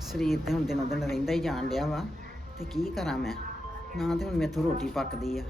ਸਰੀਰ ਤੇ ਹੁਣ ਦਿਨੋਂ ਦਿਨ ਰਹਿੰਦਾ ਹੀ ਜਾਣ ਡਿਆ ਵਾ। ਤੇ ਕੀ ਕਰਾਂ ਮੈਂ? ਨਾ ਤੇ ਹੁਣ ਮੇਥੋਂ ਰੋਟੀ ਪੱਕਦੀ ਆ।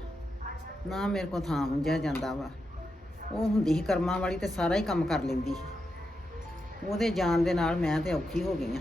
ਨਾ ਮੇਰੇ ਕੋਲ ਥਾਂ ਹੁੰਜਿਆ ਜਾਂਦਾ ਵਾ। ਉਹ ਹੁੰਦੀ ਸੀ ਕਰਮਾਂ ਵਾਲੀ ਤੇ ਸਾਰਾ ਹੀ ਕੰਮ ਕਰ ਲੈਂਦੀ ਸੀ। ਉਹਦੇ ਜਾਣ ਦੇ ਨਾਲ ਮੈਂ ਤੇ ਔਖੀ ਹੋ ਗਈ ਆ।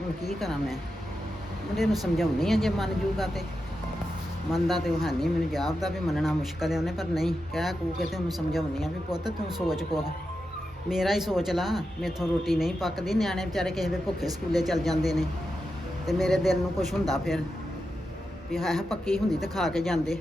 ਹੁਣ ਕੀ ਕਰਾਂ ਮੈਂ? ਮੁੰਡੇ ਨੂੰ ਸਮਝਾਉਣੀ ਆ ਜੇ ਮੰਨ ਜੂਗਾ ਤੇ। ਮੰਨਦਾ ਤੇ ਉਹ ਹੈ ਮੈਨੂੰ ਜਾਪਦਾ ਵੀ ਮੰਨਣਾ ਮੁਸ਼ਕਲ ਹੈ ਉਹਨੇ, ਪਰ ਨਹੀਂ ਕਹਿ ਕੂ ਕੇ ਤੇ ਉਹਨੂੰ ਸਮਝਾਉਣੀ ਆ ਵੀ ਪੁੱਤ ਤੂੰ ਸੋਚ ਕੁਛ। ਮੇਰਾ ਹੀ ਸੋਚ ਲਾ ਮੇਥੋਂ ਰੋਟੀ ਨਹੀਂ ਪੱਕਦੀ ਨਿਆਣੇ ਵਿਚਾਰੇ ਕਿਸੇ ਵੇਲੇ ਭੁੱਖੇ ਸਕੂਲੇ ਚੱਲ ਜਾਂਦੇ ਨੇ। ਤੇ ਮੇਰੇ ਦਿਲ ਨੂੰ ਕੁਝ ਹੁੰਦਾ ਫਿਰ ਵੀ ਹੈ ਪੱਕੀ ਹੁੰਦੀ ਤੇ ਖਾ ਕੇ ਜਾਂਦੇ।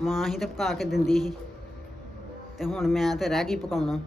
ਮਾਂ ਹੀ ਤੇ ਪਕਾ ਕੇ ਦਿੰਦੀ ਸੀ। ਤੇ ਹੁਣ ਮੈਂ ਤੇ ਰਹਿ ਗਈ ਪਕਾਉਣਾ।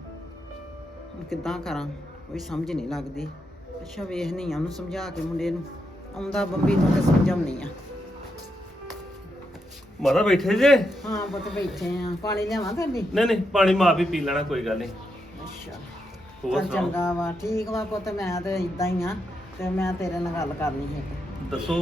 ਕਿੱਦਾਂ ਕਰਾਂ ਕੋਈ ਸਮਝ ਨਹੀਂ ਲੱਗਦੀ। ਅੱਛਾ ਵੇਖ ਨਹੀਂ ਆ ਉਹਨੂੰ ਸਮਝਾ ਕੇ ਮੁੰਡੇ ਨੂੰ। ਆਉਂਦਾ ਬੰਬੀ ਤੋਂ ਤੇ ਸਮਝਾਉਣੀ ਆ। ਮਾਤਾ ਬੈਠੇ ਜੇ? ਹਾਂ ਪੁੱਤ ਬੈਠੇ ਆ। ਪਾਣੀ ਲਿਆਵਾਂ ਤੁਹਾਡੀ ਨਹੀਂ ਨਹੀਂ ਪਾਣੀ ਮਾਂ ਵੀ ਪੀ ਲੈਣਾ ਕੋਈ ਗੱਲ ਨਹੀਂ। ਅੱਛਾ। ਹੋਰ ਚੱਲ ਸੁਣਾਓ? ਚੰਗਾ ਵਾ ਠੀਕ ਵਾ ਪੁੱਤ ਮੈਂ ਤੇ ਇਦਾਂ ਹੀ ਆ ਤੇ ਮੈਂ ਤੇਰੇ ਨਾਲ ਗੱਲ ਕਰਨੀ ਸੀ ਇੱਕ। ਦੱਸੋ।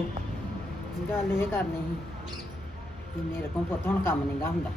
ਗੱਲ ਇਹ ਕਰਨੀ ਸੀ ਕਿ ਮੇਰੇ ਕੋਲ ਪੁੱਤ ਹੁਣ ਕੰਮ ਨਹੀਂਗਾ ਹੁੰਦਾ।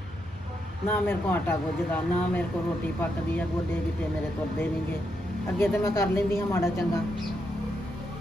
ਨਾ ਮੇਰੇ ਕੋਲ ਆਟਾ ਗੁੱਝਦਾ ਨਾ ਮੇਰੇ ਕੋਲ ਰੋਟੀ ਪੱਕਦੀ ਆ ਗੋਡੇ ਕਿਤੇ ਮੇਰੇ ਤੁਰਦੇ ਨਹੀਂਗੇ ਅੱਗੇ ਤੇ ਮੈਂ ਕਰ ਲੈਂਦੀ ਹਾਂ ਮਾੜਾ ਚੰਗਾ।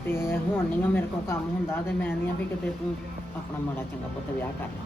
ਤੇ ਹੁਣ ਨਹੀਂ ਮੇਰੇ ਕੋਲ ਕੰਮ ਹੁੰਦਾ ਤੇ ਮੈਂ ਨਹੀਂ ਆ ਵੀ ਕਿਤੇ ਤੂੰ ਆਪਣਾ ਮਾੜਾ ਚੰਗਾ ਪੁੱਤ ਵਿਆਹ ਕਰ ਲਾ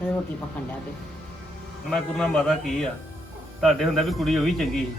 ਤੇ ਰੋਟੀ ਪੱਕਣ ਡਿਆ ਤੇ। ਨਾ ਕਰਨਾ ਮਾਤਾ ਕੀ ਆ? ਤੁਹਾਡੇ ਹੁੰਦਾ ਵੀ ਕੁੜੀ ਉਹ ਵੀ ਚੰਗੀ ਸੀ।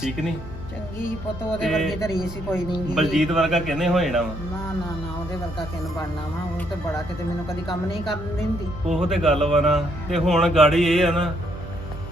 ਠੀਕ ਨਹੀਂ ਚੰਗੀ ਸੀ ਪੁੱਤ ਉਹਦੇ ਵਰਗੀ ਤਾਂ ਰੀਸ ਹੀ ਕੋਈ ਨਹੀਂ ਬਲਜੀਤ ਵਰਗਾ ਕਹਿੰਦੇ ਹੋ ਜਾਣਾ ਵਾ? ਨਾ ਨਾ ਨਾ ਉਹਦੇ ਵਰਗਾ ਕਿਨ ਬਣਨਾ ਵਾ? ਉਹ ਤੇ ਬੜਾ ਕਿਤੇ ਮੈਨੂੰ ਕਦੀ ਕੰਮ ਨਹੀਂ ਕਰਨ ਦਿੰਦੀ। ਉਹ ਤੇ ਗੱਲ ਵਾ ਨਾ ਤੇ ਹੁਣ ਗਾੜੀ ਇਹ ਆ ਨਾ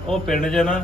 ਉਹ ਪਿੰਡ 'ਚ ਨਾ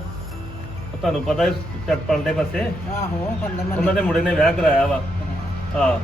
ਉਹ ਤੁਹਾਨੂੰ ਪਤਾ ਹੈ ਚੱਕ ਪਰਲੇ ਪਾਸੇ? ਆਹੋ ਬੰਦੇ ਉਹਨਾਂ ਦੇ ਮੁੰਡੇ ਨੇ ਵਿਆਹ ਕਰਾਇਆ ਵਾ। ਹਾਂ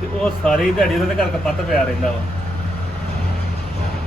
ਤੇ ਉਹ ਸਾਰੀ ਦਿਹਾੜੀ ਉਹਨਾਂ ਦੇ ਘਰ ਕਪੱਤ ਪਿਆ ਰਹਿੰਦਾ ਵਾ।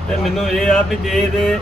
ਤੇ ਮੈਨੂੰ ਇਹ ਆ ਵੀ ਜੇ ਇਹਦੇ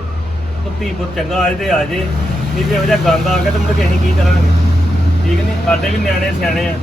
ਪੁੱਤੀ ਪੁੱਤ ਚੰਗਾ ਆ ਜੇ ਆ ਜੇ। ਨਹੀਂ ਤੇ ਇਹੋ ਜਿਹਾ ਗੰਦ ਆ ਗਿਆ ਤੇ ਮੁੜ ਕੇ ਅਸੀਂ ਕੀ ਕਰਾਂਗੇ? ਠੀਕ ਨਹੀਂ? ਸਾਡੇ ਵੀ ਨਿਆਣੇ ਸਿਆਣੇ ਆ।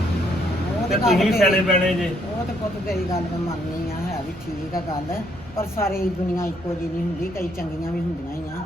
ਉਹ ਤੇ ਤੁਸੀਂ ਵੀ ਗੱਲ ਸਿਆਣੇ ਤੇਰੀ- ਪੈਣੇ ਜੇ। ਉਹ ਤੇ ਪੁੱਤ ਤੇਰੀ ਗੱਲ ਮੈਂ ਮੰਨਨੀ ਆ ਹੈ ਵੀ ਠੀਕ ਆ ਗੱਲ ਪਰ ਸਾਰੀ ਦੁਨੀਆ ਇੱਕੋ ਜਿਹੀ ਨਹੀਂ ਹੁੰਦੀ ਕਈ ਚੰਗੀਆਂ ਵੀ ਹੁੰਦੀਆਂ ਹੀ ਆ।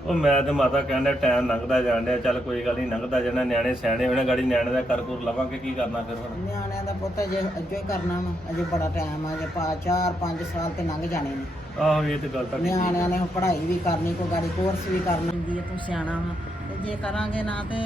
ਉਹ ਮੈਂ ਤੇ ਮਾਤਾ ਕਹਿੰਦਾ ਟਾਈਮ ਲੰਘਦਾ ਜਾਣ ਡਿਆ ਚੱਲ ਕੋਈ ਗੱਲ ਨਹੀਂ ਲੰਘਦਾ ਜਾਣਾ ਨਿਆਣੇ ਸਿਆਣੇ ਹੋਣੇ ਗਾੜੀ ਨਿਆਣੇ ਦਾ ਕਰ ਕੁਰ ਲਵਾਂਗੇ ਕੀ ਕਰਨਾ ਫਿਰ ਹੁਣ? ਨਿਆਣਿਆਂ ਦਾ ਪੁੱਤ ਅਜੇ ਅੱਜੋ ਹੀ ਕਰਨਾ ਵਾ ਅਜੇ ਬੜਾ ਟਾਈਮ ਆ ਅਜੇ ਪਾ 4 5 ਸਾਲ ਤੇ ਲੰਘ ਜਾਣੇ ਨੇ। ਆਹੋ ਇਹ ਤੇ ਗੱਲ ਤਾਂ ਠੀਕ ਨਿਆਣਿਆਂ ਨੇ ਪੜ੍ਹਾਈ ਵੀ ਕਰਨੀ ਕੋਈ ਗਾੜੀ ਕੋਰਸ ਵੀ ਕਰਨਾ। ਹੁੰਦੀ ਹੈ ਤੂੰ ਸਿਆਣਾ ਵਾ ਤੇ ਜੇ ਕਰਾਂਗੇ ਨਾ ਤੇ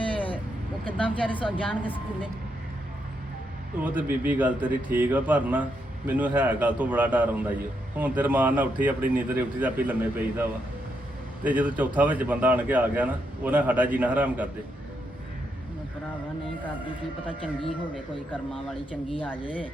ਉਹ ਕਿੱਦਾਂ ਵਿਚਾਰੇ ਸੌ ਜਾਣਗੇ ਸਕੂਲੇ? ਉਹ ਤੇ ਬੀਬੀ ਗੱਲ ਤੇਰੀ ਠੀਕ ਆ ਪਰ ਨਾ ਮੈਨੂੰ ਹੈ ਗੱਲ ਤੋਂ ਬੜਾ ਡਰ ਆਉਂਦਾ ਜੀ ਹੁਣ ਤੇ ਰਮਾਨ ਨਾਲ ਉੱਠੀ ਆਪਣੀ ਨੀਂਦ ਤੇ ਉੱਠੀ ਤਾਂ ਆਪੇ ਲੰਮੇ ਪਈਦਾ ਵਾ। ਤੇ ਜਦੋਂ ਚੌਥਾ ਵਿੱਚ ਬੰਦਾ ਆਣ ਕੇ ਆ ਗਿਆ ਨਾ ਉਹਨਾਂ ਸਾਡਾ ਜੀਣਾ ਹਰਾਮ ਕਰ ਦੇ ਭਰਾਵਾ ਨਹੀਂ ਕਰਦੀ ਕੀ ਪਤਾ ਚੰਗੀ ਹੋਵੇ ਕੋਈ ਕਰਮਾਂ ਵਾਲੀ ਚੰਗੀ ਆ ਜੇ।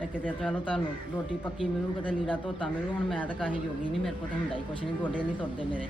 ਤੇ ਕਿਤੇ ਚਲੋ ਤੁਹਾਨੂੰ ਰੋਟੀ ਪੱਕੀ ਮਿਲੂ ਕਿਤੇ ਲੀੜਾ ਧੋਤਾ ਮਿਲੂ ਹੁਣ ਮੈਂ ਤਾਂ ਕਾਹੀ ਜੋਗੀ ਨਹੀਂ ਮੇਰੇ ਕੋਲ ਤਾਂ ਹੁੰਦਾ ਹੀ ਕੁਛ ਨਹੀਂ ਗੋਡੇ ਨਹੀਂ ਤੁਰਦੇ ਮੇਰੇ।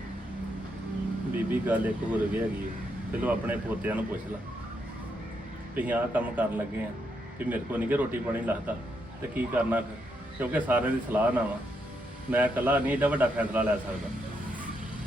ਬੀਬੀ ਗੱਲ ਇੱਕ ਹੋਰ ਵੀ ਹੈਗੀ ਹੈ। ਚਲੋ ਆਪਣੇ ਪੋਤਿਆਂ ਨੂੰ ਪੁੱਛ ਲਾ। ਵੀ ਆਹ ਕੰਮ ਕਰਨ ਲੱਗੇ ਆ ਵੀ ਮੇਰੇ ਕੋਲ ਨਹੀਂ ਕਿ ਰੋਟੀ ਪਾਣੀ ਲੱਗਦਾ ਤੇ ਕੀ ਕਰਨਾ ਫਿਰ? ਕਿਉਂਕਿ ਸਾਰਿਆਂ ਦੀ ਸਲਾਹ ਨਾ ਵਾ ਮੈਂ ਇਕੱਲਾ ਨਹੀਂ ਏਡਾ ਵੱਡਾ ਫੈਸਲਾ ਲੈ ਸਕਦਾ।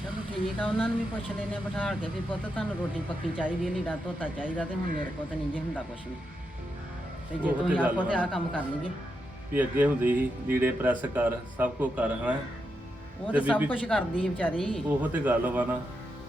ਚਲੋ ਠੀਕ ਆ ਉਹਨਾਂ ਨੂੰ ਵੀ ਪੁੱਛ ਲੈਨੇ ਬਿਠਾ ਕੇ ਵੀ ਪੁੱਤ ਤੁਹਾਨੂੰ ਰੋਟੀ ਪੱਕੀ ਚਾਹੀਦੀ ਹੈ ਲੀੜਾ ਧੋਤਾ ਚਾਹੀਦਾ ਤੇ ਹੁਣ ਮੇਰੇ ਕੋਲ ਤਾਂ ਨਹੀਂ ਜੇ ਹੁੰਦਾ ਕੁਛ ਵੀ। ਤੇ ਜੇ ਉਹ ਤੇ ਤੁਸੀਂ ਗੱਲ ਆਪੋ ਤੇ। ਆਹ ਕੰਮ ਕਰ ਲਈਏ। ਵੀ ਅੱਗੇ ਹੁੰਦੀ ਸੀ ਲੀੜੇ ਪ੍ਰੈਸ ਕਰ ਸਭ ਕੁਝ ਕਰ ਹਨਾ? ਉਹ ਤੇ ਤਾਂ ਸਭ ਬੀਬੀ- ਕੁਝ ਕਰਦੀ ਹੈ ਵਿਚਾਰੀ। ਉਹ ਤੇ ਗੱਲ ਵਾ ਨਾ।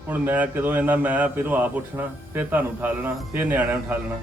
ਹੁਣ ਮੈਂ ਕਦੋਂ ਇਹਨਾਂ ਮੈਂ ਪਹਿਲੋਂ ਆਪ ਉੱਠਣਾ ਫਿਰ ਤੁਹਾਨੂੰ ਉਠਾ ਲੈਣਾ ਫਿਰ ਨਿਆਣਿਆਂ ਨੂੰ ਉਠਾ ਲੈਣਾ।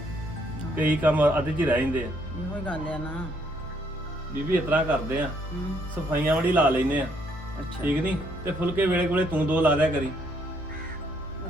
ਕਈ ਕੰਮ ਅੱਧੇ 'ਚ ਹੀ ਰਹਿ ਜਾਂਦੇ ਆ। ਇਹੋ ਹੀ ਗੱਲ ਆ ਨਾ। ਬੀਬੀ ਇਸ ਤਰ੍ਹਾਂ ਕਰਦੇ ਆ। ਸਫਾਈਆਂ ਵਾਲੀ ਲਾ ਲੈਨੇ ਆ। ਅੱਛਾ। ਠੀਕ ਨਹੀਂ ਤੇ ਫੁਲਕੇ ਵੇਲੇ ਕੋਲੇ ਤੂੰ ਦੋ ਲਾ ਦਿਆ ਕਰੀ।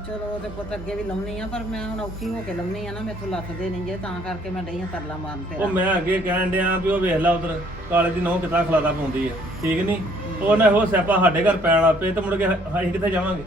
ਚਲੋ ਉਹ ਤੇ ਪੁੱਤ ਅੱਗੇ ਵੀ ਲਾਉਣੀ ਆ ਪਰ ਮੈਂ ਹੁਣ ਔਖੀ ਹੋ ਕੇ ਲਾਉਣੀ ਆ ਨਾ ਮੈਥੋਂ ਲੱਥਦੇ ਨਹੀਂ ਜੇ ਤਾਂ ਕਰਕੇ ਮੈਂ ਡਈ ਹਾਂ ਤਰਲਾ ਮਾਰਨ ਤੇ ਉਹ ਮੈਂ ਅੱਗੇ ਕਹਿਣ ਡਿਆ ਵੀ ਉਹ ਵੇਖ ਲੈ ਉਧਰ ਕਾਲੇ ਦੀ ਨਹੁੰ ਕਿਤਾ ਖਲਾਦਾ ਪਾਉਂਦੀ ਆ। ਠੀਕ ਨਹੀਂ ਉਹ ਸਿਆਪਾ ਸਾਡੇ ਘਰ ਪੈਣ ਆਪੇ ਤੇ ਮੁੜ ਕੇ ਹ- ਅਸੀਂ ਕਿੱਥੇ ਜਾਵਾਂਗੇ?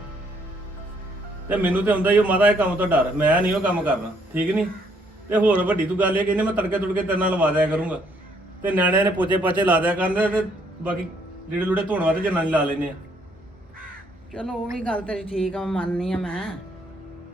ਤੇ ਮੈਨੂੰ ਤੇ ਹੁੰਦਾ ਹੀ ਉਹ ਮਾਤਾ ਇਹ ਕੰਮ ਤੋਂ ਡਰ ਮੈਂ ਨਹੀਂ ਉਹ ਕੰਮ ਕਰਨਾ। ਠੀਕ ਨਹੀਂ ਤੇ ਹੋਰ ਵੱਡੀ ਤੂੰ ਗੱਲ ਇਹ ਕਹਿੰਦੇ ਮੈਂ ਤੜਕੇ ਤੁੜਕੇ ਤੇਰੇ ਨਾਲ ਲਵਾ ਦਿਆ ਕਰੂੰਗਾ। ਤੇ ਨਿਆਣਿਆਂ ਨੇ ਪੋਚੇ ਪਾਚੇ ਲਾ ਦਿਆ ਕਰਨ ਤੇ ਬਾਕੀ ਲੀੜੇ ਲੂੜੇ ਧੋਣ ਵਾਸਤੇ ਜਨਾਨੀ ਲਾ ਲੈਨੇ ਆ। ਚਲੋ ਉਹ ਵੀ ਗੱਲ ਤੇਰੀ ਠੀਕ ਆ ਮੰਨਨੀ ਆ ਮੈਂ।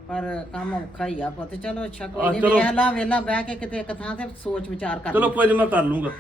ਪਰ ਕੰਮ ਔਖਾ ਹੀ ਆ ਪੁੱਤ ਚਲੋ ਅੱਛਾ ਕੋਈ ਨਹੀਂ। ਵੇਲਾ ਵੇਲਾ ਬਹਿ ਕੇ ਕਿਤੇ ਇੱਕ ਥਾਂ ਤੇ ਸੋਚ ਵਿਚਾਰ ਕਰ ਚਲੋ ਕੋਈ ਨੀ ਮੈਂ ਕਰ ਲੂੰਗਾ।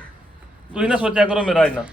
ਤੁਸੀਂ ਨਾ ਸੋਚਿਆ ਕਰੋ ਮੇਰਾ ਇੰਨਾ।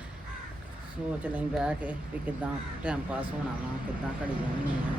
ਸੋਚ ਲਈ ਬਹਿ ਕੇ ਵੀ ਕਿਦਾਂ ਟਾਈਮ ਪਾਸ ਹੋਣਾ ਵਾ ਕਿਦਾਂ ਘੜੀ ਜਾਣੀ ਆ।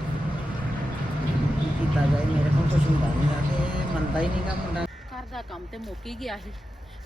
ਕੀ ਕੀਤਾ ਜਾਏ ਮੇਰੇ ਕੋਲ ਕੁਝ ਹੁੰਦਾ ਨਹੀਂ ਤੇ ਮੰਨਦਾ ਹੀ ਨਹੀਂਗਾ ਮੁੰਡਾ। ਘਰ ਦਾ ਕੰਮ ਤੇ ਮੁੱਕ ਹੀ ਗਿਆ ਸੀ।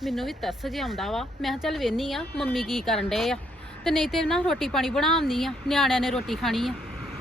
ਮੈਨੂੰ ਵੀ ਤਰਸ ਜਿਹਾ ਆਉਂਦਾ ਵਾ। ਮੈਂ ਕਿਹਾ ਚੱਲ ਵੇਹਨੀ ਆ ਮੰਮੀ ਕੀ ਕਰਨ ਡਏ ਆ? ਤੇ ਨਹੀਂ ਤੇ ਨਾ ਰੋਟੀ ਪਾਣੀ ਬਣਾਉਣੀ ਆ ਨਿਆਣਿਆਂ ਨੇ ਰੋਟੀ ਖਾਣੀ ਆ।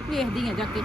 ਵੇਖਦੀ ਆ ਜਾ ਕੇ।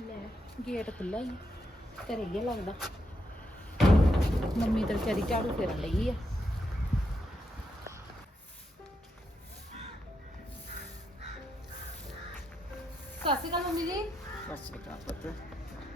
ਲੈ ਗੇਟ ਖੁੱਲਾ ਹੀ ਆ। ਘਰੇ ਹੀ ਆ ਲੱਗਦਾ। ਮੰਮੀ ਤੇ ਵਿਚਾਰੀ ਝਾੜੂ ਫੇਰਨ ਲਈ ਆ। ਸਤਿ ਸ਼੍ਰੀ ਅਕਾਲ ਮੰਮੀ ਜੀ।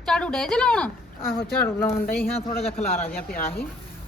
ਝਾੜੂ ਡੇ ਜਲਾਉਣ ਆਹੋ ਝਾੜੂ ਲਾਉਣ ਡਈ ਹਾਂ ਥੋੜਾ ਜਿਹਾ ਖਲਾਰਾ ਜਿਹਾ ਪਿਆ ਸੀ।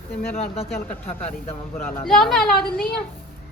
ਤੇ ਮੇਰਾ ਰਾਦਾ ਚੱਲ ਇਕੱਠਾ ਕਰ ਹੀ ਦਵਾਂ ਬੁਰਾ ਲਿਆ ਲੱਗਦਾ ਮੈਂ ਲਾ ਦਿੰਨੀ ਆ।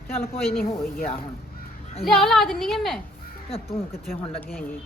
ਚੱਲ ਕੋਈ ਨਹੀਂ ਹੋ ਹੀ ਗਿਆ ਹੁਣ। ਲਿਆ ਲਾ ਦਿੰਨੀ ਆ ਮੈਂ। ਤੇ ਤੂੰ ਕਿੱਥੇ ਹੁਣ ਲੱਗੇਂਗੀ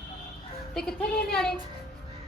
ਤੇ ਕਿੱਥੇ ਗਏ ਨਿਆਣੇ?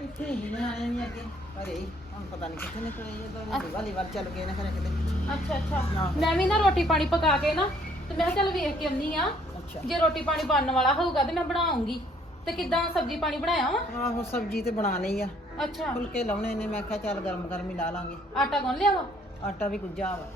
ਇੱਥੇ ਹੀ ਨੇ ਆਏ ਨਹੀਂ ਅੱਗੇ। ਅਰੇ ਹੁਣ ਪਤਾ ਨਹੀਂ ਕਿੱਥੇ ਨਿਕਲੇ ਇਹ ਤਾਂ ਵਾਲੀ ਵਾਲੀ ਵੱਲ ਚੱਲ ਗਏ ਨੇ ਖਰੇ ਕਿਤੇ। ਅੱਛਾ ਅੱਛਾ। ਆਹੋ। ਮੈਂ ਵੀ ਨਾ ਰੋਟੀ ਪਾਣੀ ਪਕਾ ਕੇ ਨਾ ਤੇ ਮੈਂ ਕਿਹਾ ਚੱਲ ਵੇਖ ਕੇ ਆਉਂਦੀ ਆ। ਅੱਛਾ। ਜੇ ਰੋਟੀ ਪਾਣੀ ਬਣਨ ਵਾਲਾ ਹੋਊਗਾ ਤੇ ਮੈਂ ਬਣਾਉਂਗੀ। ਤੇ ਕਿੱਦਾਂ ਸਬਜ਼ੀ ਪਾਣੀ ਬਣਾਇਆ ਵਾ? ਆਹੋ ਸਬਜ਼ੀ ਤੇ ਬਣਾ ਲਈ ਆ। ਅੱਛਾ। ਫੁਲਕੇ ਲਾਉਣੇ ਨੇ ਮੈਂ ਕਿਹਾ ਚੱਲ ਗਰਮ ਗਰਮ ਹੀ ਲਾ ਲਾਂਗੇ। ਆਟਾ ਗੁੰਨ ਲਿਆ ਵਾ? ਆਟਾ ਵੀ ਗੁੱਜਾ ਵਾ।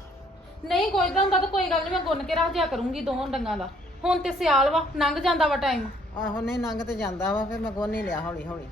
ਨਹੀਂ ਕੋਈ ਦਾ ਹੁੰਦਾ ਤਾਂ ਕੋਈ ਗੱਲ ਨਹੀਂ ਮੈਂ ਗੁੰਨ ਕੇ ਰੱਖ ਦਿਆ ਕਰੂੰਗੀ ਦੋਵਾਂ ਡੰਗਾਂ ਦਾ। ਹੁਣ ਤੇ ਸਿਆਲ ਵਾ ਲੰਘ ਜਾਂਦਾ ਵਾ ਟਾਈਮ ਆਹੋ ਨਹੀਂ ਲੰਘ ਤੇ ਜਾਂਦਾ ਵਾ ਫਿਰ ਮੈਂ ਗੋਨੀ ਲਿਆ ਹੌਲੀ ਹੌਲੀ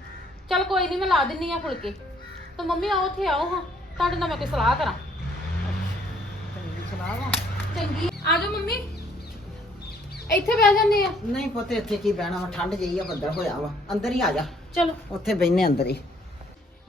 ਚੱਲ ਕੋਈ ਨਹੀਂ ਮੈਂ ਲਾ ਦਿੰਨੀ ਆ ਫੁਲਕੇ। ਤੇ ਮੰਮੀ ਆਓ ਉੱਥੇ ਆਓ ਹਾਂ। ਤੁਹਾਡੇ ਨਾਲ ਮੈਂ ਕੋਈ ਸਲਾਹ ਕਰਾਂ। ਚੰਗੀ ਸਲਾਹ ਵਾ। ਚੰਗੀ। ਆ ਜਾਓ ਮੰਮੀ। ਇੱਥੇ ਬਹਿ ਜਾਂਦੇ ਆ। ਨਹੀਂ ਪੁੱਤ ਇੱਥੇ ਕੀ ਬਹਿਣਾ? ਵਾ ਠੰਡ ਜਿਹੀ ਆ ਬੱਦਲ ਹੋਇਆ ਵਾ। ਅੰਦਰ ਹੀ ਆ ਜਾ। ਚਲੋ। ਉੱਥੇ ਬੈਨੇ ਅੰਦਰ ਹੀ।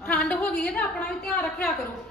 ਠੰਡ ਹੋ ਗਈ ਹੈ ਤੇ ਆਪਣਾ ਵੀ ਧਿਆਨ ਰੱਖਿਆ ਕਰੋ।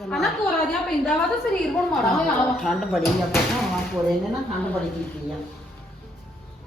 ਹਨਾ ਕੋਰਾ ਜਿਹਾ ਪੈਂਦਾ ਵਾ ਤੇ ਸਰੀਰ ਹੁਣ ਮਾੜਾ ਹੋਇਆ ਵਾ। ਠੰਡ ਬੜੀ ਆ ਪੁੱਤ ਹਵਾ ਕੋਰੇ ਨੇ ਨਾ ਠੰਡ ਬੜੀ ਕੀਤੀ ਆ।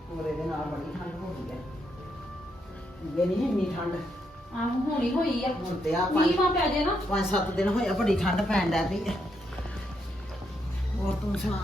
ਕੋਰੇ ਦੇ ਨਾਲ ਬੜੀ ਠੰਡ ਹੋ ਗਈ ਆ। ਅੱਗੇ ਨਹੀਂ ਇੰਨੀ ਠੰਡ। ਆਹੋ ਹੋਣੀ ਹੋਈ ਆ। ਹੁਣ ਤੇ ਆ ਪੰਜ ਮੀਂਹ ਮਾ ਪੈ ਜੇ ਨਾ। ਪੰਜ ਸੱਤ ਦਿਨ ਹੋਇਆ ਬੜੀ ਠੰਡ ਪੈਣ ਡੈ ਪਈ ਆ। ਹੋਰ ਤੂੰ ਸੁਣਾ?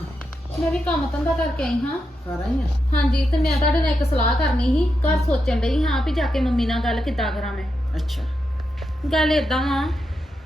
ਮੈਂ ਵੀ ਕੰਮ ਧੰਦਾ ਕਰਕੇ ਆਈ ਹਾਂ। ਕਰ ਆਈ ਆ? ਹਾਂਜੀ ਤੇ ਮੈਂ ਤੁਹਾਡੇ ਨਾਲ ਇੱਕ ਸਲਾਹ ਕਰਨੀ ਸੀ। ਘਰ ਸੋਚਣ ਡਈ ਹਾਂ ਵੀ ਜਾ ਕੇ ਮੰਮੀ ਨਾਲ ਗੱਲ ਕਿੱਦਾਂ ਕਰਾਂ ਮੈਂ। ਅੱਛਾ। ਗੱਲ ਵਾ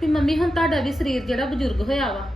ਵੀ ਮੰਮੀ ਹੁਣ ਤੁਹਾਡਾ ਵੀ ਸਰੀਰ ਜਿਹੜਾ ਬਜ਼ੁਰਗ ਹੋਇਆ ਵਾ।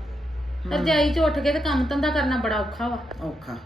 ਰਜਾਈ 'ਚ ਉੱਠ ਕੇ ਤੇ ਕੰਮ ਧੰਦਾ ਕਰਨਾ ਬੜਾ ਔਖਾ ਵਾ। ਔਖਾ।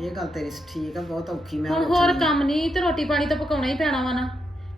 ਇਹ ਗੱਲ ਤੇਰੀ ਠੀਕ ਆ ਬਹੁਤ ਔਖੀ ਮੈਂ ਹੁਣ ਹੋਰ ਕੰਮ ਨਹੀਂ ਤੇ ਰੋਟੀ ਪਾਣੀ ਤਾਂ ਪਕਾਉਣਾ ਹੀ ਪੈਣਾ ਵਾ ਨਾ।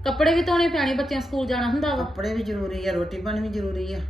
ਕੱਪੜੇ ਵੀ ਧੋਣੇ ਪੈਣੇ ਬੱਚਿਆਂ ਸਕੂਲ ਜਾਣਾ ਹੁੰਦਾ ਵਾ। ਕੱਪੜੇ ਵੀ ਜ਼ਰੂਰੀ ਆ ਰੋਟੀ ਪਾਣੀ ਵੀ ਜ਼ਰੂਰੀ ਆ।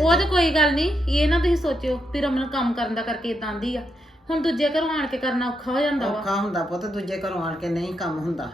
ਉਹ ਤੇ ਕੋਈ ਗੱਲ ਨਹੀਂ ਇਹ ਨਾ ਤੁਸੀਂ ਸੋਚਿਓ ਵੀ ਰਮਨ ਕੰਮ ਕਰਨ ਦਾ ਕਰਕੇ ਇਦਾਂ ਆਂਦੀ ਆ। ਹੁਣ ਦੂਜੇ ਘਰੋਂ ਆਣ ਕੇ ਕਰਨਾ ਔਖਾ ਹੋ ਜਾਂਦਾ ਵਾ। ਔਖਾ ਹੁੰਦਾ ਪੁੱਤ ਦੂਜੇ ਘਰੋਂ ਆਣ ਕੇ ਨਹੀਂ ਕੰਮ ਹੁੰਦਾ।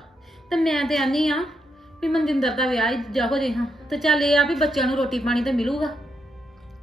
ਤੇ ਮੈਂ ਤੇ ਆਨੀ ਆ ਵੀ ਮਨਜਿੰਦਰ ਦਾ ਵਿਆਹ ਹੀ ਜਾ ਹੋ ਜੇ ਹਾਂ ਤੇ ਚੱਲ ਇਹ ਆ ਵੀ ਬੱਚਿਆਂ ਨੂੰ ਰੋਟੀ ਪਾਣੀ ਤੇ ਮਿਲੂਗਾ।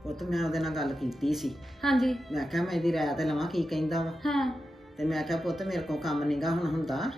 ਪੁੱਤ ਮੈਂ ਉਹਦੇ ਨਾਲ ਗੱਲ ਕੀਤੀ ਸੀ। ਹਾਂਜੀ। ਮੈਂ ਕਿਹਾ ਮੈਂ ਇਹਦੀ ਰਾਇ ਤੇ ਲਵਾਂ ਕੀ ਕਹਿੰਦਾ ਵਾ। ਹਾਂ। ਤੇ ਮੈਂ ਕਿਹਾ ਪੁੱਤ ਮੇਰੇ ਕੋਲ ਕੰਮ ਨਹੀਂਗਾ ਹੁਣ ਹੁੰਦਾ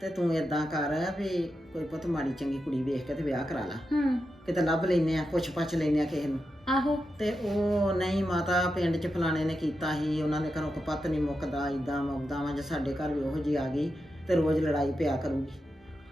ਤੇ ਤੂੰ ਇਦਾਂ ਕਰ ਵੀ ਕੋਈ ਪੁੱਤ ਮਾੜੀ ਚੰਗੀ ਕੁੜੀ ਵੇਖ ਕੇ ਤੇ ਵਿਆਹ ਕਰਾ ਲਾ। ਹੂੰ। ਕਿਤੇ ਲੱਭ ਲੈਨੇ ਆ ਪੁੱਛ ਪੱਛ ਲੈਨੇ ਆ ਕਿਸੇ ਨੂੰ। ਆਹੋ। ਤੇ ਉਹ ਨਹੀਂ ਮਾਤਾ ਪਿੰਡ ਚ ਫਲਾਣੇ ਨੇ ਕੀਤਾ ਸੀ ਉਹਨਾਂ ਦੇ ਘਰੋਂ ਕਪੱਤ ਨਹੀਂ ਮੁੱਕਦਾ ਇਦਾਂ ਮੁੱਕਦਾ ਵਾ ਜੇ ਸਾਡੇ ਘਰ ਵੀ ਉਹੋ ਜੀ ਆ ਗਈ ਤੇ ਰੋਜ਼ ਲੜਾਈ ਪਿਆ ਕਰੂਗੀ।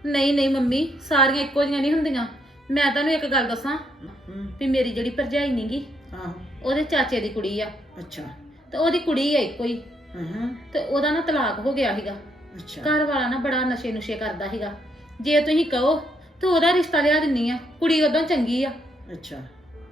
ਨਹੀਂ ਨਹੀਂ ਮੰਮੀ ਸਾਰੀਆਂ ਇੱਕੋ ਜਿਹੀਆਂ ਨਹੀਂ ਹੁੰਦੀਆਂ। ਮੈਂ ਤੁਹਾਨੂੰ ਇੱਕ ਗੱਲ ਦੱਸਾਂ ਹੂੰ ਵੀ ਮੇਰੀ ਜਿਹੜੀ ਭਰਜਾਈ ਨਹੀਂਗੀ ਆਹੋ। ਉਹਦੇ ਚਾਚੇ ਦੀ ਕੁੜੀ ਆ। ਅੱਛਾ। ਤੇ ਉਹਦੀ ਕੁੜੀ ਆ ਇੱਕੋ ਹੀ। ਹਾਂ ਹਾਂ ਤੇ ਉਹਦਾ ਨਾ ਤਲਾਕ ਹੋ ਗਿਆ ਸੀਗਾ। ਅੱਛਾ। ਘਰ ਵਾਲਾ ਨਾ ਬੜਾ ਨਸ਼ੇ ਨੁਸ਼ੇ ਕਰਦਾ ਸੀਗਾ। ਜੇ ਤੁਸੀਂ ਕਹੋ ਤੇ ਉਹਦਾ ਰਿਸ਼ਤਾ ਲਿਆ ਦਿੰਨੀ ਆ। ਕੁੜੀ ਉਦੋਂ ਚੰਗੀ ਆ। ਅੱਛਾ।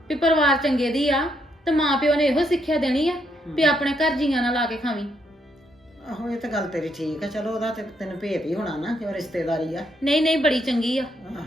ਵੀ ਪਰਿਵਾਰ ਚੰਗੇ ਦੀ ਆ ਤੇ ਮਾਂ ਪਿਓ ਨੇ ਇਹੋ ਸਿੱਖਿਆ ਦੇਣੀ ਆ ਵੀ ਆਪਣੇ ਘਰ ਜੀਆਂ ਨਾਲ ਲਾ ਕੇ ਖਾਵੀਂ। ਆਹੋ ਇਹ ਤਾਂ ਗੱਲ ਤੇਰੀ ਠੀਕ ਆ ਚਲੋ ਉਹਦਾ ਤੇ ਤੈਨੂੰ ਭੇਤ ਹੀ ਹੋਣਾ ਨਾ ਕਿ ਉਹ ਰਿਸ਼ਤੇਦਾਰੀ ਆ। ਨਹੀਂ ਨਹੀਂ ਬੜੀ ਚੰਗੀ ਆ। ਆਹ,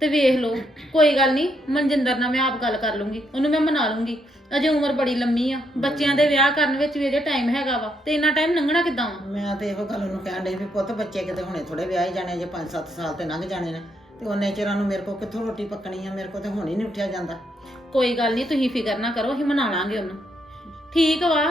ਤੇ ਵੇਖ ਲਓ ਕੋਈ ਗੱਲ ਨਹੀਂ ਮਨਜਿੰਦਰ ਨਾਲ ਮੈਂ ਆਪ ਗੱਲ ਕਰ ਲੂੰਗੀ ਉਹਨੂੰ ਮੈਂ ਮਨਾ ਲੂੰਗੀ। ਅਜੇ ਉਮਰ ਬੜੀ ਲੰਮੀ ਆ ਬੱਚਿਆਂ ਦੇ ਵਿਆਹ ਕਰਨ ਵਿੱਚ ਵੀ ਅਜੇ ਟਾਈਮ ਹੈਗਾ ਵਾ ਤੇ ਇੰਨਾ ਟਾਈਮ ਲੰਘਣਾ ਕਿੱਦਾਂ ਵਾ? ਮੈਂ ਤੇ ਇਹੋ ਗੱਲ ਨੂੰ ਕਹਿਣ ਡਈ ਵੀ ਪੁੱਤ ਬੱਚੇ ਕਿਤੇ ਹੁਣੇ ਥੋੜੇ ਵਿਆਹੇ ਜਾਣੇ ਜੇ 5-7 ਸਾਲ ਤੇ ਲੰਘ ਜਾਣੇ ਨੇ ਤੇ ਉਹਨੇ ਚਿਰਾਂ ਨੂੰ ਮੇਰੇ ਕੋਲ ਕਿੱਥੋਂ ਰੋਟੀ ਪੱਕਣੀ ਆ ਮੇਰੇ ਕੋਲ ਤੇ ਹੁਣ ਹੀ ਨਹੀਂ ਉੱਠਿਆ ਜਾਂਦਾ। ਕੋਈ ਗੱਲ ਨਹੀਂ ਤੁਸੀਂ ਫਿਕਰ ਨਾ ਕਰੋ ਅਸੀਂ ਮਨਾ ਲਾਂਗੇ ਉਹਨੂੰ। ਠੀਕ ਵਾ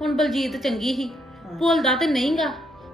ਹੁਣ ਬਲਜੀਤ ਚੰਗੀ ਸੀ। ਭੁੱਲਦਾ ਤੇ ਨਹੀਂਗਾ।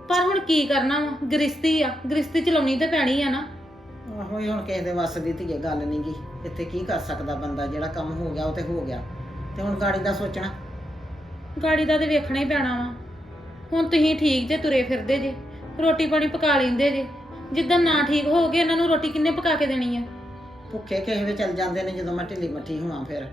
ਪਰ ਹੁਣ ਕੀ ਕਰਨਾ ਵਾ? ਗ੍ਰਿਸ਼ਤੀ ਆ। ਗ੍ਰਿਸ਼ਤੀ ਚਲਾਉਣੀ ਤੇ ਪੈਣੀ ਆ ਨਾ। ਆਹੋ ਹੀ ਹੁਣ ਕਿਸੇ ਦੇ ਵੱਸ ਦੀ ਧੀਏ ਗੱਲ ਨੀ ਗੀ। ਇੱਥੇ ਕੀ ਕਰ ਸਕਦਾ ਬੰਦਾ? ਜਿਹੜਾ ਕੰਮ ਹੋ ਗਿਆ ਉਹ ਤੇ ਹੋ ਗਿਆ। ਤੇ ਹੁਣ ਗਾੜੀ ਦਾ ਸੋਚਣਾ। ਗਾੜੀ ਦਾ ਤੇ ਵੇਖਣਾ ਹੀ ਪੈਣਾ ਵਾ। ਹੁਣ ਤੁਸੀਂ ਠੀਕ ਜੇ ਤੁਰੇ ਫਿਰਦੇ ਜੇ। ਰੋਟੀ ਪਾਣੀ ਪਕਾ ਲੈਂਦੇ ਜੇ। ਜਿੱਦਾਂ ਨਾ ਠੀਕ ਹੋਗੇ ਇਹਨਾਂ ਨੂੰ ਰੋਟੀ ਕਿੰਨੇ ਪਕਾ ਕੇ ਦੇਣੀ ਆ? ਭੁੱਖੇ ਕਿਸੇ ਵੇ ਚੱਲ ਜਾਂਦੇ ਨੇ ਜਦੋਂ ਮੈਂ ਢਿੱਲੀ ਮੱਠੀ ਹੋਵਾਂ ਫਿਰ।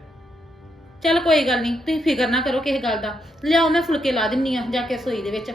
ਚੱਲ ਕੋਈ ਗੱਲ ਨਹੀਂ ਤੁਸੀਂ ਫਿਕਰ ਨਾ ਕਰੋ ਕਿਸੇ ਗੱਲ ਦਾ। ਲਿਆਓ ਮੈਂ ਫੁਲਕੇ ਲਾ ਦਿੰਨੀ ਆ ਜਾ ਕੇ ਰਸੋਈ ਦੇ ਵਿੱਚ।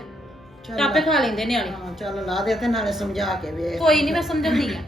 ਚੱਲ ਆਪੇ ਖਾ ਲੈਂਦੇ ਨਿਆਣੇ। ਹਾਂ ਚੱਲ ਲਾ ਦੇ ਤੇ ਨਾਲੇ ਸਮਝਾ ਕੇ ਵੇਖ। ਕੋਈ ਨਹੀਂ ਮੈਂ ਸਮਝਾਉਂਦੀ ਆ।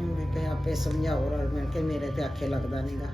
ਮੈਂ ਕਿਹਾ ਆਪੇ ਸਮਝਾਓ ਰਲ ਮਿਲ ਕੇ ਮੇਰੇ ਤੇ ਆਖੇ ਲੱਗਦਾ ਨਹੀਂਗਾ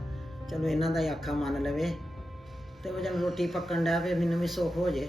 ਚਲੋ ਇਹਨਾਂ ਦਾ ਹੀ ਆਖਾ ਮੰਨ ਲਵੇ। ਤੇ ਉਹ ਜਨ ਰੋਟੀ ਪੱਕਣ ਡਿਆ ਫੇ ਮੈਨੂੰ ਵੀ ਸੁੱਖ ਹੋ ਜੇ।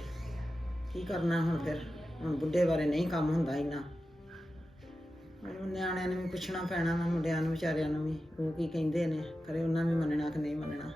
ਕੀ ਕਰਨਾ ਹੁਣ ਫਿਰ? ਹੁਣ ਬੁੱਢੇ ਬਾਰੇ ਨਹੀਂ ਕੰਮ ਹੁੰਦਾ ਇੰਨਾ। ਹੁਣ ਨਿਆਣਿਆਂ ਨੂੰ ਵੀ ਪੁੱਛਣਾ ਪੈਣਾ ਨਾ ਮੁੰਡਿਆਂ ਨੂੰ ਵਿਚਾਰਿਆਂ ਨੂੰ ਵੀ। ਉਹ ਕੀ ਕਹਿੰਦੇ ਨੇ? ਕਰੇ ਉਹਨਾਂ ਵੀ ਮੰਨਣਾ ਕਿ ਨਹੀਂ ਮੰਨਣਾ?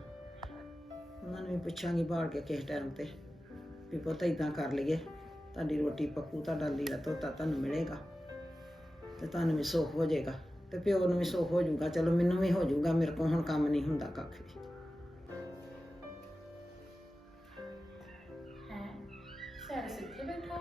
ਉਹਨਾਂ ਨੂੰ ਵੀ ਪੁੱਛਾਂਗੀ ਬਾੜ ਕੇ ਕਿਸ ਟਾਈਮ ਤੇ ਵੀ ਪੁੱਤ ਇਦਾਂ ਕਰ ਲਈਏ। ਤੁਹਾਡੀ ਰੋਟੀ ਪੱਕੂ, ਤੁਹਾਡਾ ਲੀੜਾ ਧੋਤਾ, ਤੁਹਾਨੂੰ ਮਿਲੇਗਾ ਤੇ ਤੁਹਾਨੂੰ ਵੀ ਸੁੱਖ ਹੋ ਜਾਏਗਾ ਤੇ ਪਿਓ ਨੂੰ ਵੀ ਸੁੱਖ ਹੋ ਜਾਊਗਾ। ਚਲੋ ਮੈਨੂੰ ਵੀ ਹੋ ਜਾਊਗਾ, ਮੇਰੇ ਕੋਲ ਹੁਣ ਕੰਮ ਨਹੀਂ ਹੁੰਦਾ ਕੱਖ ਵੀ। ਹੈ? ਸਾਰੇ ਸਿੱਧੇ ਬੈਠਾ?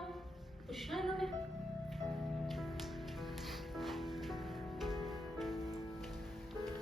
ਪੁੱਛਣਾ ਇਹਨਾਂ ਨੇ?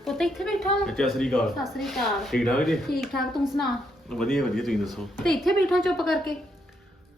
ਪੁੱਤ ਇੱਥੇ ਬੈਠਾ ਵਾ? ਅੱਛਾ ਸ੍ਰੀ ਅਕਾਲ। ਸਤਿ ਸ੍ਰੀ ਅਕਾਲ। ਠੀਕ ਠਾਕ ਜੀ? ਠੀਕ ਠਾਕ ਤੂੰ ਸੁਣਾ? ਵਧੀਆ ਵਧੀਆ ਤੁਸੀਂ ਦੱਸੋ? ਤੇ ਇੱਥੇ ਬੈਠਾ ਚੁੱਪ ਕਰਕੇ?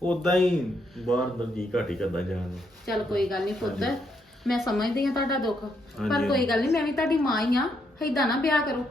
ਉਦਾਂ ਹੀ ਬਾਹਰ ਅੰਦਰ ਜੀ ਘਾਟੀ ਕਰਦਾ ਜਾਣ ਨੂੰ। ਚੱਲ ਕੋਈ ਗੱਲ ਨਹੀਂ ਪੁੱਤ ਮੈਂ ਸਮਝਦੀ ਆ ਤੁਹਾਡਾ ਦੁੱਖ ਪਰ ਹਾਂਜੀ। ਕੋਈ ਗੱਲ ਨਹੀਂ ਮੈਂ ਵੀ ਤੁਹਾਡੀ ਮਾਂ ਹੀ ਆ ਏਦਾਂ ਨਾ ਵਿਆਹ ਕਰੋ।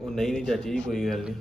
ਉਹ ਨਹੀਂ ਨਹੀਂ ਚਾਚੀ ਜੀ ਕੋਈ ਗੱਲ ਨਹੀਂ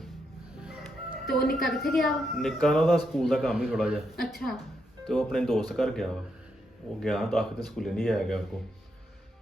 ਤੇ ਉਹ ਨਿੱਕਾ ਕਿੱਥੇ ਗਿਆ ਵਾ? ਨਿੱਕਾ ਨਾ ਉਹਦਾ ਸਕੂਲ ਦਾ ਕੰਮ ਹੀ ਥੋੜਾ ਜਿਹਾ। ਅੱਛਾ। ਤੇ ਉਹ ਆਪਣੇ ਦੋਸਤ ਘਰ ਗਿਆ ਵਾ। ਉਹ ਗਿਆ ਤੇ ਸਕੂਲੇ ਨਹੀਂ ਆਇਆ ਗਿਆ ਕੋ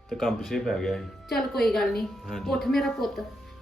ਤੇ ਕੰਮ ਪਿਛੇ ਪੈ ਗਿਆ ਸੀ। ਚੱਲ ਕੋਈ ਗੱਲ ਨਹੀਂ ਹਾਂਜੀ। ਉੱਠ ਮੇਰਾ ਪੁੱਤ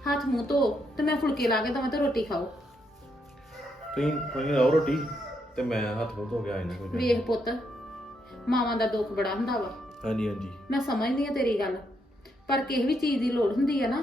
ਹੱਥ ਮੂੰਹ ਧੋ ਤੇ ਮੈਂ ਫੁਲਕੇ ਲਾ ਕੇ ਦਵਾਂ ਤੇ ਰੋਟੀ ਖਾਓ। ਤੁਸੀਂ ਕੋਈ ਲਾਓ ਰੋਟੀ ਤੇ ਮੈਂ ਹੱਥ ਮੁੱਧ ਹੋ ਗਿਆ ਇਹਨਾਂ ਕੋਈ। ਵੇਖ ਪੁੱਤ ਮਾਵਾਂ ਦਾ ਦੁੱਖ ਬੜਾ ਹੁੰਦਾ ਵਾ। ਹਾਂਜੀ ਹਾਂਜੀ। ਮੈਂ ਸਮਝਦੀ ਆ ਤੇਰੀ ਗੱਲ ਪਰ ਕਿਸੇ ਵੀ ਚੀਜ਼ ਦੀ ਲੋੜ ਹੁੰਦੀ ਆ ਨਾ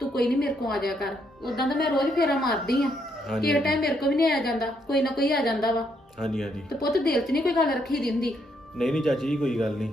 ਤੂੰ ਕੋਈ ਨਹੀਂ ਮੇਰੇ ਕੋਲ ਆ ਜਾ ਕਰ। ਉਦਾਂ ਤਾਂ ਮੈਂ ਰੋਜ਼ ਫੇਰਾ ਮਾਰਦੀ ਆ। ਹਾਂਜੀ ਕਿਸੇ ਟਾਈਮ ਮੇਰੇ ਕੋਲ ਵੀ ਨਹੀਂ ਆ ਜਾਂਦਾ ਕੋਈ ਨਾ ਕੋਈ ਆ ਜਾਂਦਾ ਵਾ। ਹਾਂਜੀ ਹਾਂਜੀ। ਤੇ ਪੁੱਤ ਦਿਲ 'ਚ ਨਹੀਂ ਕੋਈ ਗੱਲ ਰੱਖੀ ਦੀ ਹੁੰਦੀ। ਨਹੀਂ ਨਹੀਂ ਚਾਚੀ ਜੀ ਕੋਈ ਗੱਲ ਨਹੀਂ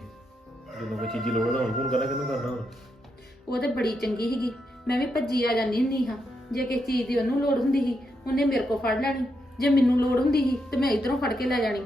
ਜਦੋਂ ਕੋਈ ਚੀਜ਼ ਲੋੜ ਹੋਣਾ ਹੁਣ ਫੋਨ ਕਰਨਾ ਕਿਹਨੂੰ ਕਰਨਾ ਹੁਣ? ਉਹ ਤੇ ਬੜੀ ਚੰਗੀ ਸੀਗੀ। ਮੈਂ ਵੀ ਭੱਜੀ ਆ ਜਾਂਦੀ ਹੁੰਦੀ ਹਾਂ। ਜੇ ਕਿਸੇ ਚੀਜ਼ ਦੀ ਉਹਨੂੰ ਲੋੜ ਹੁੰਦੀ ਸੀ ਉਹਨੇ ਮੇਰੇ ਕੋਲ ਫੜ ਲੈਣੀ। ਜੇ ਮੈਨੂੰ ਲੋੜ ਹੁੰਦੀ ਸੀ ਤੇ ਮੈਂ ਇਧਰੋਂ ਫੜ ਕੇ ਲੈ ਜਾਣੀ।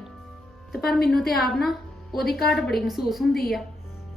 ਤੇ ਪਰ ਮੈਨੂੰ ਤੇ ਆਪ ਨਾ ਉਹਦੀ ਘਾਟ ਬੜੀ ਮਹਿਸੂਸ ਹੁੰਦੀ ਆ।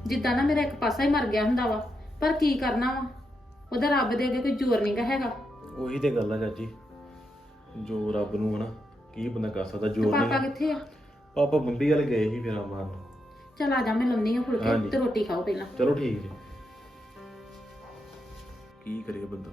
ਜਿੱਦਾਂ ਨਾ ਮੇਰਾ ਇੱਕ ਪਾਸਾ ਹੀ ਮਰ ਗਿਆ ਹੁੰਦਾ ਵਾ। ਪਰ ਕੀ ਕਰਨਾ ਵਾ? ਉਹਦਾ ਰੱਬ ਦੇ ਅੱਗੇ ਕੋਈ ਜ਼ੋਰ ਨਹੀਂਗਾ ਹੈਗਾ। ਉਹੀ ਤੇ ਗੱਲ ਆ ਚਾਚੀ। ਜੋ ਰੱਬ ਨੂੰ ਹਨਾ ਕੀ ਬੰਦਾ ਕਰ ਸਕਦਾ ਤੇ ਜੋਰ ਪਾਪਾ ਨਹੀਂ। ਕਿੱਥੇ ਆ? ਪਾਪਾ ਬੰਬੀ ਵਾਲੇ ਗਏ ਸੀ ਫੇਰਾ ਮਾਰਨ। ਚਲ ਆ ਜਾ ਮੈਂ ਲੰਨੀ ਆ ਫੁਲਕੇ। ਤੇ ਰੋਟੀ ਖਾਓ ਪਹਿਲਾਂ। ਚਲੋ ਠੀਕ ਜੀ। ਕੀ ਕਰੇ ਬੰਦਾ?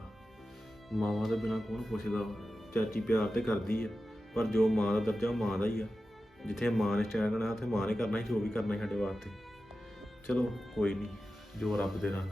ਮਾਵਾਂ ਦੇ ਬਿਨਾ ਕੌਣ ਪੁੱਛਦਾ ਵਾ? ਚਾਚੀ ਪਿਆਰ ਤੇ ਕਰਦੀ ਆ ਪਰ ਜੋ ਮਾਂ ਦਾ ਦਰਜਾ ਉਹ ਮਾਂ ਦਾ ਹੀ ਆ। ਜਿੱਥੇ ਮਾਂ ਨੇ ਸਟੈਂਡ ਉੱਥੇ ਮਾਂ ਨੇ ਕਰਨਾ ਹੀ ਜੋ ਵੀ ਕਰਨਾ ਹੀ ਸਾਡੇ ਵਾਸਤੇ। ਚਲੋ ਕੋਈ ਨਹੀਂ ਜੋ ਰੱਬ ਦੇ ਰੰਗ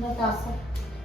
ਮੈਂ ਦੱਸ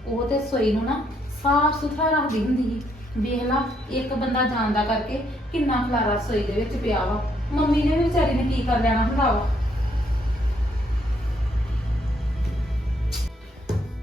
ਉਹ ਤੇ ਸੋਈ ਨੂੰ ਨਾ ਸਾਫ਼ ਸੁਥਰਾ ਰੱਖਦੀ ਹੁੰਦੀ ਸੀ। ਵੇਖ ਲਾ, ਇੱਕ ਬੰਦਾ ਜਾਣਦਾ ਕਰਕੇ ਕਿੰਨਾ ਖਲਾਰਾ ਰਸੋਈ ਦੇ ਵਿੱਚ ਪਿਆ ਵਾ। ਮੰਮੀ ਨੇ ਵੀ ਵਿਚਾਰੀ ਨੇ ਕੀ ਕਰ ਲੈਣਾ ਹੁੰਦਾ ਵਾ?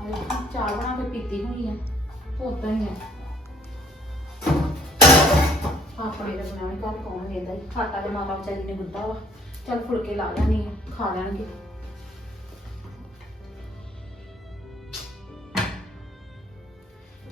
ਆਲੇ ਚਾਹ ਬਣਾ ਕੇ ਪੀਤੀ ਹੋਈ ਆ ਹੋਤਾ ਹੀ ਆ। ਆਪਣੇ ਦੇ ਬਣਾਵੇ ਘਰ ਕੌਣ ਲੈਂਦਾ ਈ? ਖਾਟਾ ਦੇ ਮਾਤਾ ਵਿਚਾਰੀ ਨੇ ਬੁੱਢਾ ਵਾ। ਚੱਲ ਫੁਲਕੇ ਲਾ ਲੈਣੀ ਆ, ਖਾ ਲੈਣਗੇ।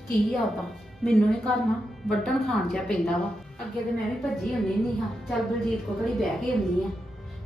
ਕੀ ਆ ਉਦਾਂ ਮੈਨੂੰ ਇਹ ਘਰ ਨਾ ਵੱਡਣ ਖਾਣ ਜਿਹਾ ਪੈਂਦਾ ਵਾ। ਅੱਗੇ ਤੇ ਮੈਂ ਵੀ ਭੱਜੀ ਹੁੰਦੀ ਨਹੀਂ ਹਾਂ। ਚੱਲ ਬਲਜੀਤ ਕੋ ਘੜੀ ਬਹਿ ਕੇ ਹੁੰਦੀ ਆ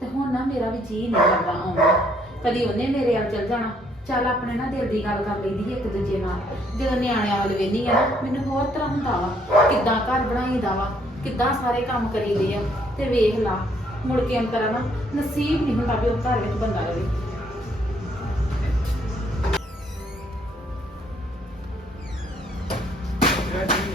ਤੇ ਹੁਣ ਨਾ ਮੇਰਾ ਵੀ ਜੀ ਨਹੀਂ ਕਰਦਾ ਆਉਣ ਕਦੀ ਉਹਨੇ ਮੇਰੇ ਵੱਲ ਚੱਲ ਜਾਣਾ। ਚੱਲ ਆਪਣੇ ਨਾ ਦਿਲ ਦੀ ਗੱਲ ਕਰ ਲੈਂਦੀ ਇੱਕ ਦੂਜੇ ਨਾਲ। ਜਦੋਂ ਨਿਆਣਿਆਂ ਵੱਲ ਵੇਨੀ ਆ ਨਾ, ਮੈਨੂੰ ਹੋਰ ਤਰ੍ਹਾਂ ਹੁੰਦਾ ਵਾ। ਕਿੱਦਾਂ ਘਰ ਬਣਾਈਦਾ ਵਾ, ਕਿੱਦਾਂ ਸਾਰੇ ਕੰਮ ਕਰੀਦੇ ਆ। ਤੇ ਵੇਖ ਲਾ, ਮੁੜ ਕੇ ਅੰਤਰਾ ਨਾ ਨਸੀਬ ਨਹੀਂ ਹੁੰਦਾ ਵੀ ਉਹ ਘਰ ਵਿੱਚ ਬੰਦਾ ਰਹੇ।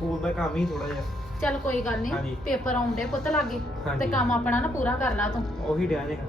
ਸਕੂਲ ਦਾ ਕੰਮ ਹੀ ਥੋੜਾ ਜਿਹਾ। ਚੱਲ ਕੋਈ ਗੱਲ ਨਹੀਂ। ਪੇਪਰ ਆਉਂਦੇ ਪੁੱਤ ਲਾਗੇ ਤੇ। ਕੰਮ ਆਪਣਾ ਨਾ ਪੂਰਾ ਕਰ ਲਾ ਤੂੰ। ਉਹੀ ਡਿਆ ਜੇਗਾ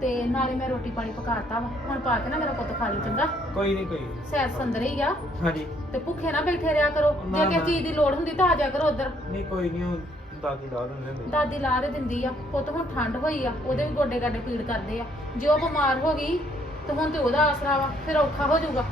ਤੇ ਨਾਲੇ ਮੈਂ ਰੋਟੀ ਪਾਣੀ ਪਕਾਤਾ ਵਾ ਹੁਣ ਪਾ ਕੇ ਨਾ ਮੇਰਾ ਪੁੱਤ ਖਾ ਲਈ ਚੰਗਾ। ਕੋਈ ਨਹੀਂ ਕੋਈ ਸੈਰ ਸੰਦਰ ਹੀ ਆ। ਹਾਂਜੀ। ਤੇ ਭੁੱਖੇ ਨਾ ਬੈਠੇ ਰਿਆ ਕਰੋ ਨਾ, ਜੇ ਕਿਸੇ। ਚੀਜ਼ ਦੀ ਲੋੜ ਹੁੰਦੀ ਤਾਂ ਆ ਜਾ ਕਰੋ ਉਧਰ। ਨਹੀਂ ਕੋਈ ਨਹੀਂ ਉਹ ਦਾਦੀ ਲਾ ਦਿੰਦੇ ਦਾਦੀ ਲਾ ਦੇ ਦਿੰਦੀ ਆ ਪੁੱਤ ਹੁਣ ਠੰਡ ਹੋਈ ਆ ਉਹਦੇ ਵੀ ਗੋਡੇ ਗਾਡੇ ਪੀੜ ਕਰਦੇ ਆ। ਜੇ ਉਹ ਬਿਮਾਰ ਹੋ ਗਈ ਤੇ ਹੁਣ ਤੇ ਉਹਦਾ ਆਸਰਾ ਵਾ ਫਿਰ ਔਖਾ ਹੋ ਜਾਊਗਾ।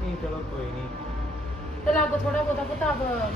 ਨਹੀਂ ਚਲੋ ਕੋਈ ਨਹੀਂ ਤੇ ਲਾਗੋ ਥੋੜਾ ਬਹੁਤਾ ਪੁੱਤ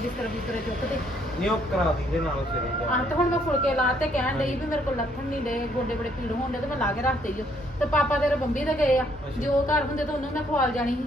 ਬਿਸਤਰ ਬਿਸਤਰੇ ਚੁੱਕ ਦੇ ਨਹੀਂ ਉਹ ਕਰਾ ਦਿੰਦੇ ਨਾਲ ਸਿਰੇ ਜਾ ਆਹ ਤੇ ਹੁਣ ਮੈਂ ਫੁਲਕੇ ਲਾ ਤੇ ਕਹਿਣ ਡਈ ਵੀ ਮੇਰੇ ਕੋਲ ਲੱਥਣ ਨਹੀਂ ਡੇ ਗੋਡੇ ਬੜੇ ਪੀੜ ਹੋਣ ਡੇ ਤੇ ਮੈਂ ਲਾ ਕੇ ਰੱਖ ਦਈਓ। ਤੇ ਪਾਪਾ ਤੇਰੇ ਬੰਬੀ ਤੇ ਗਏ ਆ ਅੱਛਾ। ਜੋ ਘਰ ਹੁੰਦੇ ਤਾਂ ਉਹਨੂੰ ਮੈਂ ਖਵਾਲ ਜਾਣੀ ਸੀ।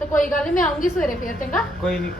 ਤੇ ਕੋਈ ਗੱਲ ਨਹੀਂ ਮੈਂ ਆਉਂਗੀ ਸਵੇਰੇ ਫੇਰ ਚੰਗਾ? ਕੋਈ ਨਹੀਂ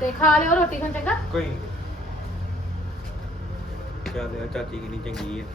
ਤੇ ਖਾ ਲਿਓ ਰੋਟੀ ਹੁਣ ਚੰਗਾ? ਕੋਈ ਨਹੀਂ ਚੱਲ ਯਾਰ ਚਾਚੀ ਕਿੰਨੀ ਚੰਗੀ ਹੈ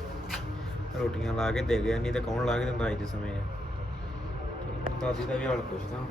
ਰੋਟੀਆਂ ਲਾ ਕੇ ਦੇ ਗਿਆ ਨਹੀਂ ਤੇ ਕੌਣ ਲਾ ਕੇ ਦਿੰਦਾ ਅੱਜ ਦੇ ਸਮੇਂ? 'ਚ। ਦਾਦੀ ਦਾ ਵੀ ਹਾਲ ਪੁੱਛਦਾ।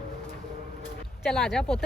ਚਲ ਆ ਜਾ ਪੁੱਤ।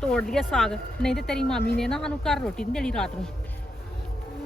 ਤੋੜ ਲਿਆ ਸਾਗ। ਨਹੀਂ ਤੇ ਤੇਰੀ ਮਾਮੀ ਨੇ ਨਾ ਸਾਨੂੰ ਘਰ ਰੋਟੀ ਨਹੀਂ ਦੇਣੀ ਰਾਤ ਨੂੰ।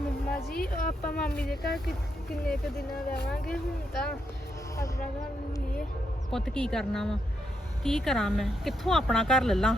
ਮੰਮਾ ਜੀ ਆਪਾਂ ਮਾਮੀ ਦੇ ਘਰ ਕਿ- ਕਿੰਨੇ ਕੁ ਦਿਨ ਰਵਾਂਗੇ ਹੁਣ ਤਾਂ? ਆਪਣਾ ਘਰ ਹੈ। ਪੁੱਤ ਕੀ ਕਰਨਾ ਵਾ? ਕੀ ਕਰਾਂ ਮੈਂ? ਕਿੱਥੋਂ ਆਪਣਾ ਘਰ ਲੱਲਾਂ?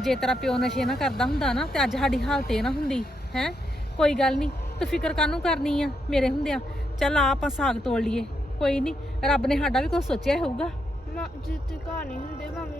ਜੇ ਤੇਰਾ ਪਿਓ ਨਸ਼ੇ ਨਾ ਕਰਦਾ ਹੁੰਦਾ ਨਾ ਤੇ ਅੱਜ ਸਾਡੀ ਹਾਲਤ ਇਹ ਨਾ ਹੁੰਦੀ ਹੈ? ਕੋਈ ਗੱਲ ਨਹੀਂ ਤੂੰ ਫਿਕਰ ਕਾਹਨੂੰ ਕਰਨੀ ਆ? ਮੇਰੇ ਹੁੰਦਿਆਂ। ਚੱਲ ਆ ਆਪਾਂ ਸਾਗ ਤੋੜ ਲਈਏ। ਕੋਈ ਨਹੀਂ ਰੱਬ ਨੇ ਸਾਡਾ ਵੀ ਕੁਝ ਸੋਚਿਆ ਹੋਊਗਾ। ਮਾਂ ਜੇ ਤੇ ਘਰ ਨਹੀਂ ਹੁੰਦੇ ਮਾਮੀ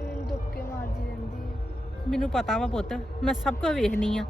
ਮੈਨੂੰ ਪਤਾ ਵਾ ਪੁੱਤ ਮੈਂ ਸਭ ਕੁਝ ਵੇਖਨੀ ਆ।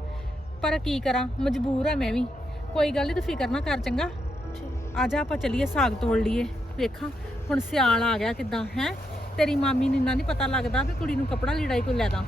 ਪਰ ਕੀ ਕਰਾਂ ਮਜਬੂਰ ਆ ਮੈਂ ਵੀ। ਕੋਈ ਗੱਲ ਨਹੀਂ ਤੂੰ ਫਿਕਰ ਨਾ ਕਰ ਚੰਗਾ। ਆ ਜਾ ਆਪਾਂ ਚੱਲੀਏ ਸਾਗ ਤੋੜ ਲਈਏ। ਵੇਖਾਂ ਹੁਣ ਸਿਆਲ ਆ ਗਿਆ ਕਿਦਾਂ ਹੈ? ਤੇਰੀ ਮਾਮੀ ਨੂੰ ਇੰਨਾ ਨਹੀਂ ਪਤਾ ਲੱਗਦਾ ਵੀ ਕੁੜੀ ਨੂੰ ਕਪੜਾ ਲੀੜਾ ਹੀ ਕੋਈ ਲੈ ਦਾਂ।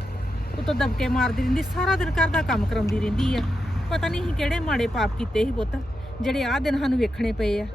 ਉਤੋਂ ਦਬਕੇ ਮਾਰਦੀ ਰਹਿੰਦੀ ਸਾਰਾ ਦਿਨ ਘਰ ਦਾ ਕੰਮ ਕਰਾਉਂਦੀ ਰਹਿੰਦੀ ਆ। ਪਤਾ ਨਹੀਂ ਸੀ ਕਿਹੜੇ ਮਾੜੇ ਪਾਪ ਕੀਤੇ ਸੀ ਪੁੱਤ ਜਿਹੜੇ ਆਹ ਦਿਨ ਸਾਨੂੰ ਵੇਖਣੇ ਪਏ ਆ।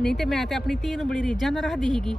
ਨਹੀਂ ਤੇ ਮੈਂ ਤੇ ਆਪਣੀ ਧੀ ਨੂੰ ਬੜੀ ਰੀਝਾਂ ਨਾਲ ਰੱਖਦੀ ਸੀਗੀ।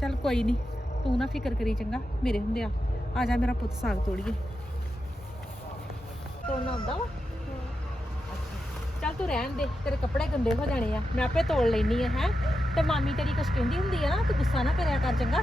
ਚੱਲ ਕੋਈ ਨਹੀਂ ਤੂੰ ਨਾ ਫਿਕਰ ਕਰੀ ਚੰਗਾ ਮੇਰੇ ਹੁੰਦੇ ਆ। ਆ ਜਾ ਮੇਰਾ ਪੁੱਤ ਸਾਗ ਤੋੜੀਏ। ਤੋੜਨਾ ਆਉਂਦਾ ਵਾ? ਚੱਲ ਤੂੰ ਰਹਿਣ ਦੇ ਤੇਰੇ ਕੱਪੜੇ ਗੰਦੇ ਹੋ ਜਾਣੇ ਆ। ਮੈਂ ਆਪੇ ਤੋੜ ਲੈਣੀ ਆ ਹੈ? ਤੇ ਮਾਮੀ ਤੇਰੀ ਕੁਛ ਕਹਿੰਦੀ ਹੁੰਦੀ ਆ ਨਾ ਤੂੰ ਗੁੱਸਾ ਨਾ ਕਰਿਆ ਕਰ ਚੰਗਾ?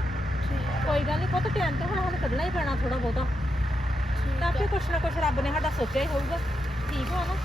ਕੋਈ ਗੱਲ ਨਹੀਂ ਪੁੱਤ ਟਾਈਮ ਤੇ ਹੁਣ ਹੁਣ ਕੱਢਣਾ ਹੀ ਪੈਣਾ ਥੋੜਾ ਬਹੁਤਾ। ਤਾਂ ਆਪੇ ਕੁਛ ਨਾ ਕੁਛ ਰੱਬ ਨੇ ਸਾਡਾ ਸੋਚਿਆ ਹੀ ਹੋਊਗਾ। ਠੀਕ ਹੋ ਨਾ?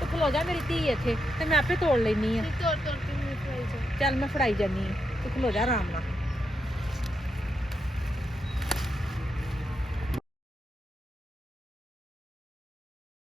ਤੂੰ ਖਲੋ ਜਾ ਮੇਰੀ ਧੀ ਇੱਥੇ ਤੇ ਮੈਂ ਆਪੇ ਤੋੜ ਲੈਣੀ ਆ। ਤੋੜ ਤੋੜ ਕੇ ਮੈਨੂੰ ਖਵਾਈ ਜਾਓ ਚੱਲ ਮੈਂ ਫੜਾਈ ਜਾਨੀ ਆ ਤੂੰ ਖਲੋ ਜਾ ਆਰਾਮ ਨਾਲ।